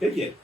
Peki,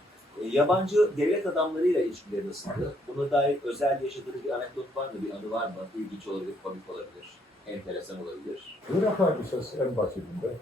e, yabancı devlet adamlarıyla ilişkileri nasıldı? Buna dair özel yaşadığı bir anekdot var mı, bir anı var mı? İlginç olabilir, komik olabilir, enteresan olabilir. Irak hadisesi en basitinde.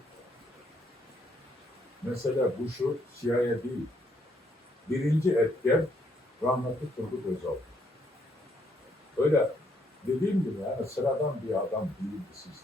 Mesela bu şu CIA değil. Birinci etken rahmetli Turgut Özal. Öyle dediğim gibi yani sıradan bir adam değildi siz.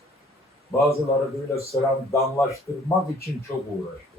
Bazıları böyle sıradanlaştırmak için çok uğraştı.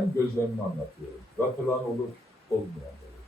Ben gözlemimi anlatıyorum. Katılan olur, olmayan olur.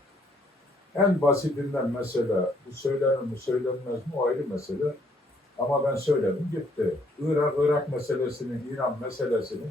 En basitinden mesela bu söylenir mi söylenmez mi o ayrı mesele. Ama ben söyledim gitti. Irak, Irak meselesinin, İran meselesinin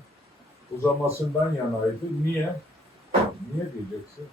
uzamasından yanaydı. Niye? Niye diyeceksin?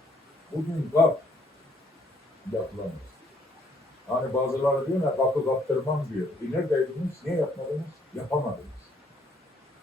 Bugün GAP yapılamaz. Hani bazıları diyor ya kapı kaptırmam diyor. E neredeydiniz? Niye yapmadınız? Yapamadınız.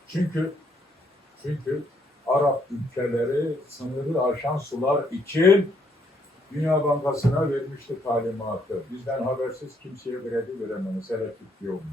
Çünkü çünkü Arap ülkeleri sınırı aşan sular için Dünya Bankası'na vermişti talimatı. Bizden habersiz kimseye kredi veremeniz. Hele Türkiye olmuş.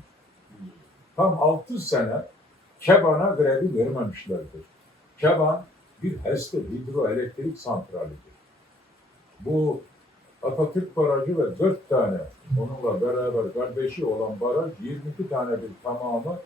Tam 6 sene Keban'a kredi vermemişlerdir. Keban bir HES'te hidroelektrik santralidir. Bu Atatürk Barajı ve 4 tane onunla beraber kardeşi olan baraj 22 tane bir tamamı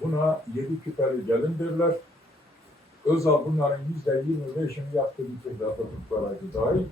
buna 7 küpeli gelin derler. Özal bunların %25'ini yaptı bitirdi Atatürk Barajı dahil.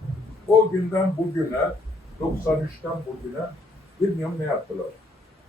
O günden bugüne, 93'ten bugüne bilmiyorum ne yaptılar.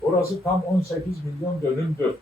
Orası tam 18 milyon dönümdür.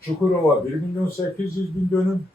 Çukurova 1 milyon 800 bin dönüm.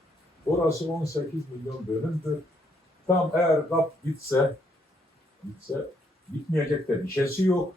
Orası 18 milyon dönümdür. Tam eğer kap gitse, gitse bitmeyecek de bir şeysi yok.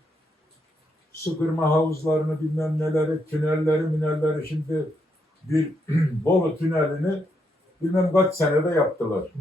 Su kırma havuzlarını bilmem neleri, tünelleri, münelleri şimdi bir Bolu tünelini bilmem kaç senede yaptılar.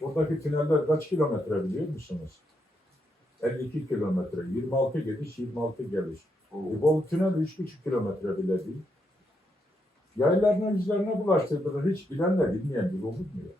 Buradaki tüneller kaç kilometre biliyor musunuz? 52 kilometre, 26 gidiş, 26 geliş. E, Bolu tüneli 3,5 kilometre bile değil. Yaylarına yüzlerine bulaştırdılar. Hiç bilen de bilmeyen bir olmuyor.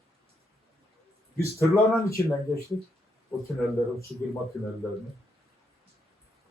Biz tırlarla içinden geçtik. O tünellerin, su kırma tünellerini.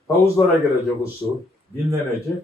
Havuzlara gelecek o su, dinlenecek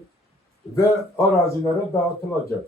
ve arazilere dağıtılacak.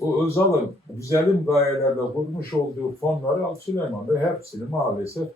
O Özal'ın güzelim gayelerle kurmuş olduğu fonları Al Süleyman Bey hepsini maalesef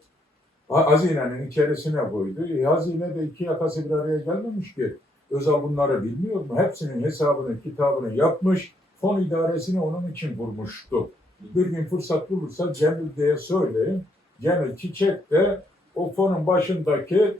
ha- hazinenin içerisine koydu. E, hazine de iki yakası bir araya gelmemiş ki. Özal bunları bilmiyor mu? Hepsinin hesabını, kitabını yapmış. Fon idaresini onun için kurmuştu. Bir gün fırsat bulursa Cemil diye söyleyin. Cemil Çiçek de o fonun başındaki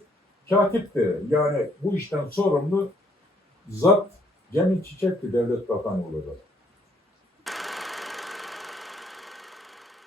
katipti. Yani bu işten sorumlu zat Cemil Çiçek'ti devlet bakanı olarak.